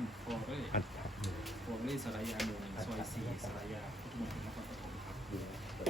านฟอร์เร่อัดทับหนึ่งฟอร์เร่สารยาหมู่หนึ่งซอยสี่สารยาพุทธมณฑลนครปฐมครับ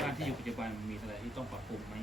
บ้านที่อยู่ปัจจุบันมีอะไรที่ต้องปรับปรุงไหม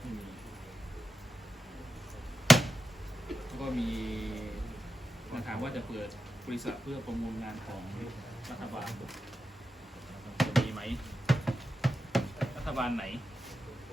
ไม่มีแล้วก็มีมาถามว่าจะเปิดบริษัทเพื่อประมูลงานของรัฐบาลจะมีไหม รัฐบาลไหน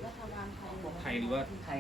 รัฐบาลไทยไทยหรือว่าไทย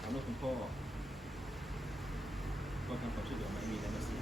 ถามว่าคุณพ่อ ก็ทำความช่วยเหลือไหม่มีอะไรมาเสีย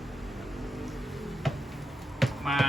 มา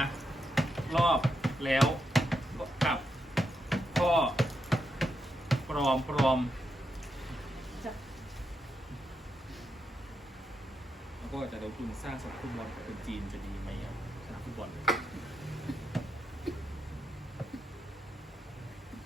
รอบแล้วกับพ่อปลอมปลอมแล้วก็จะลงทุนสร้างสนามฟุตบอลกับคนจีนจะดีไหมครับสนามฟุตบอล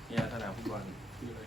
เนี่ยสนามฟุตบอลคืออะไร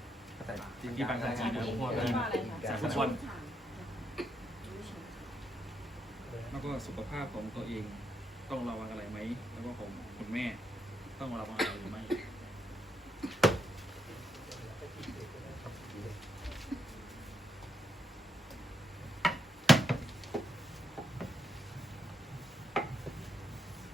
แต่จริงที่บางกะจจีริงนะๆพ่อเรียกว่าอะไรคะสนามฟุตบอล ค่ะ แล้วก็สุขภาพของตัวเองต้องระวังอะไรไหม แล้วก็ของคุณแม่ต้องระวังอะไรหรือไม่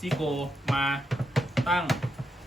ซิโกมาตั้ง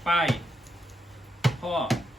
ป้ายพ่อ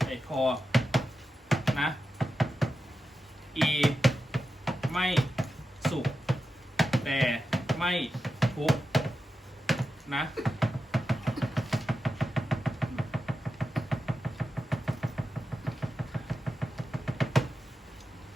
ไอพอนะ อี ไม่ แต่ไม่ทุกนะ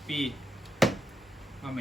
ปีมาเม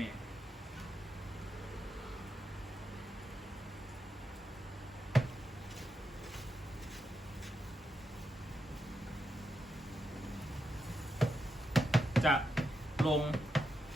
จะลง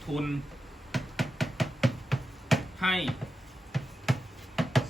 ทุน ให้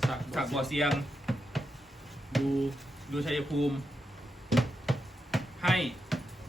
สักสักบ่อเสียง ดูดูชัยภูมิ ให้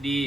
ดี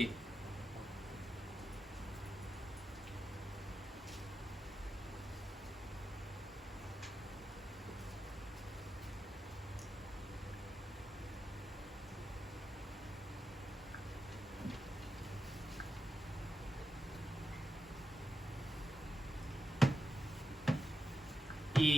อี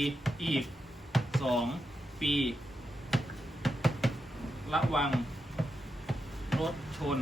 อีกสองปี ระวังรถชน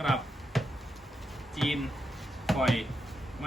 กลับ จีนปล่อยไหม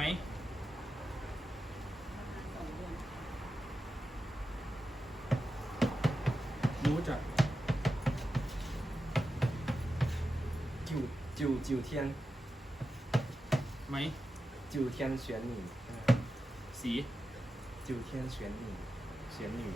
รู้จักจิวจิวจิวเทียนไหมจิวเทียนเฉียนหนีสีจิวเทียนเฉียนหนีเฉียนหนี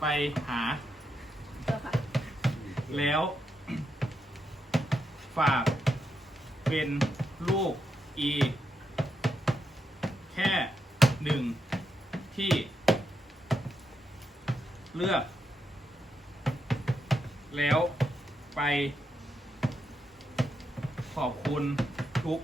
ไปหาเจ้าค่ะแล้ว ฝากเป็นลูกอีแค่หนึ่งที่เลือก แล้วไป ขอบคุณทุก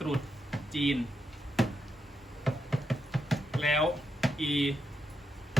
ตรุษจีน แล้วอี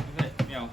ไม่ใช่ไม่เอา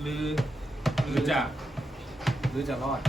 หรือ หรือจะ หรือจะรอด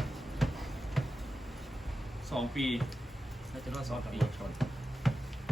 สองปี น่าจะรอดสองปีชน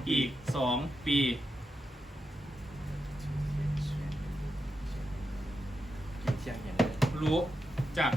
อีกสองปีจิวเทียนอย่างเดียวรู้จัก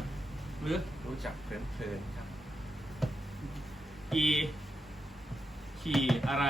หรือรู้จักเพลินเพลินๆครับ อีขี่อะไร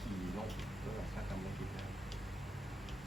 ขี่นกด้วยถ้าจำไม่ผิดนะ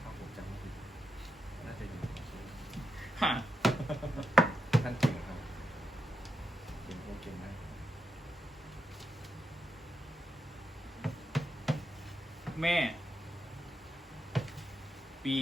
ถ้าผมจำไม่ผิดน่าจะอยู่ของชื่อฮะ ท่านเก่งครับเก่งโอเก่งมาก แม่ ปี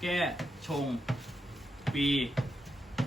แก้ชง ปี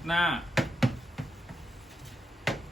หน้า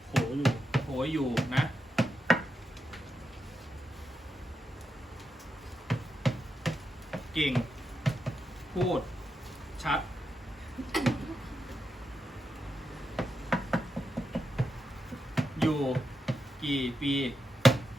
โหอยู่ โหยอยู่นะเก่ง พูด ชัด อยู่กี่ปี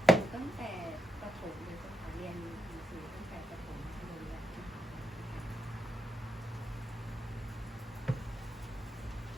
อยู่ตั้งแต่ประถมเลยค่ะเรียนหนังสือตั้งแต่ประถมเลย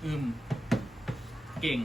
อืม เก่ง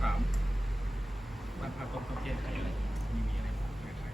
ถามบ้านพักต้องต้องแก้ไขอะไรมีมีอะไรแก้ไข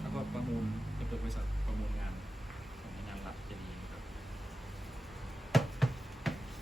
แล้วก็ประมูลจะเปิดบริษัทประมูลงานของงานหลักจะดีนะครับ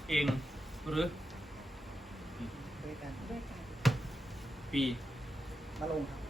เองหรือด้วยกันด้วยกันปีมาลงครับ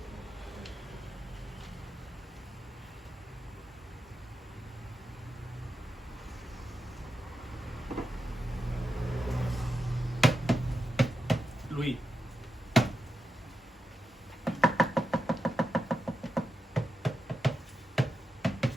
ลุย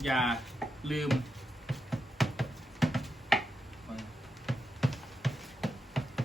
อย่าลืม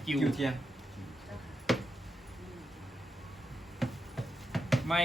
กิวคิวเทียนเจ้าค่ะอืมไม่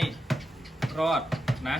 รอดนะ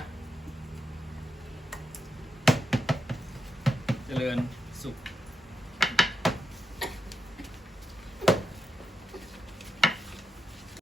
เจริญสุข